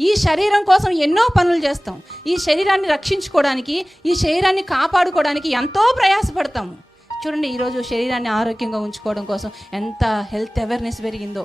ఈ శరీరం కోసం ఎన్నో పనులు చేస్తాం. ఈ శరీరాన్ని రక్షించుకోవడానికి ఈ శరీరాన్ని కాపాడుకోవడానికి ఎంతో ప్రయాసపడతాము చూడండి ఈరోజు శరీరాన్ని ఆరోగ్యంగా ఉంచుకోవడం కోసం ఎంత హెల్త్ అవేర్నెస్ పెరిగిందో.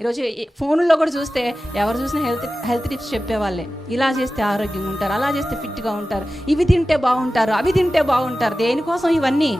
ఈరోజు ఫోన్లో కూడా చూస్తే ఎవరు చూసినా హెల్త్ హెల్త్ టిప్స్ చెప్పేవాళ్ళే. ఇలా చేస్తే ఆరోగ్యంగా ఉంటారు అలా చేస్తే ఫిట్గా ఉంటారు. ఇవి తింటే బాగుంటారు అవి తింటే బాగుంటారు. దేనికోసం ఇవన్నీ?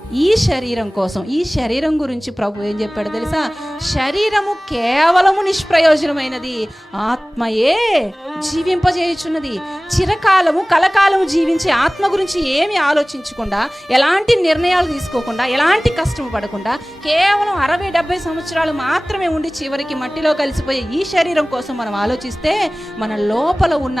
ఈ శరీరం కోసం ఈ శరీరం గురించి ప్రభు ఏం చెప్పాడు తెలుసా? శరీరము కేవలము నిష్ప్రయోజనమైనది. ఆత్మయే జీవింపజేయుచున్నది. చిరకాలము కలకాలము జీవించి ఆత్మ గురించి ఏమి ఆలోచించకుండా ఎలాంటి నిర్ణయాలు తీసుకోకుండా ఎలాంటి కష్టం పడకుండా కేవలం అరవై డెబ్బై సంవత్సరాలు మాత్రమే ఉండి చివరికి మట్టిలో కలిసిపోయే ఈ శరీరం కోసం మనం ఆలోచిస్తే మన లోపల ఉన్న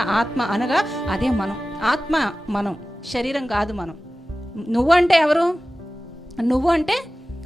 ఆత్మ అనగా అదే మనం. ఆత్మ మనం శరీరం కాదు మనం. నువ్వంటే ఎవరు? నువ్వు అంటే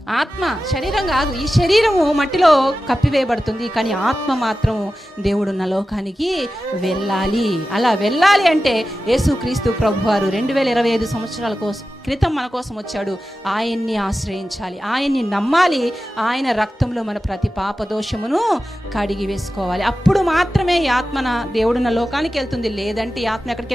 ఆత్మ శరీరం కాదు. ఈ శరీరము మట్టిలో కప్పివేయబడుతుంది. కానీ ఆత్మ మాత్రం దేవుడున్న లోకానికి వెళ్ళాలి. అలా వెళ్ళాలి అంటే యేసుక్రీస్తు ప్రభువారు రెండు వేల ఇరవై ఐదు సంవత్సరాల కోసం క్రితం మన కోసం వచ్చాడు. ఆయన్ని ఆశ్రయించాలి. ఆయన్ని నమ్మాలి. ఆయన రక్తంలో మన ప్రతి పాపదోషమును కడిగి వేసుకోవాలి. అప్పుడు మాత్రమే ఈ ఆత్మన దేవుడున్న లోకానికి వెళ్తుంది. లేదంటే ఈ ఆత్మ ఎక్కడికి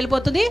వెళ్ళిపోతుంది?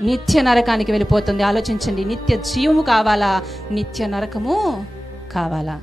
నిత్య నరకానికి వెళ్ళిపోతుంది. ఆలోచించండి నిత్య జీవము కావాలా? నిత్య నరకము కావాలా?